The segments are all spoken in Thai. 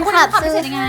นคลับความพิซื้อเศษยังไง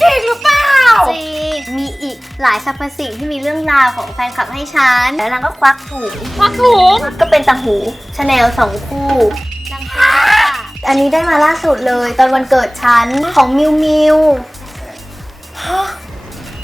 จริงหรือเปล่า จริงมีอีกหลายสรรพสิ่งที่มีเรื่องราวของแฟนคลับให้ฉัน แล้วนางก็ควักถุงควักถุงก็เป็นต่างหูชาแนลสองคู่อันนี้ได้มาล่าสุดเลย ตอนวันเกิดฉันของมิวมิว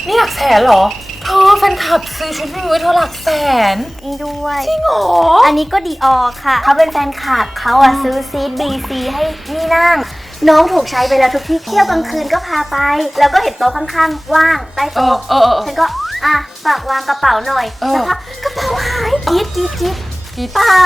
นี่หลักแสนเหรอ เธอแฟนคลับซื้อชุดมิวไว้เธอหลักแสน นี่ด้วย จริงเหรอ อันนี้ก็ดีออค่ะ เขาเป็นแฟนคลับเขาอะซื้อซีดบีซีให้นี่นั่ง น้องถูกใช้ไปแล้วทุกที่เที่ยวกลางคืนก็พาไป แล้วก็เห็นโต๊ะข้างๆ ว่างใต้เออโต๊ะเออเออ ฉันก็อะฝากวางกระเป๋าหน่อยเออแล้วก็กระเป๋าหายกรีดกรีดกรีดกรี๊ดเปล่า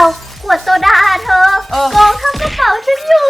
ขวดโซดาเธอเออ กองทับกระเป๋าฉันอยู่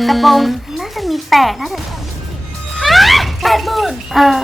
อืมกระโปรงน่าจะมีแปดน่าจะแปดหมื่นเออ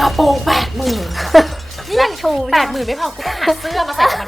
กระโปรงแปดหมื่นนี่ยังชูแปดหมื่นไม่พอกูต้องหาเสื้อมาใส่กับมัน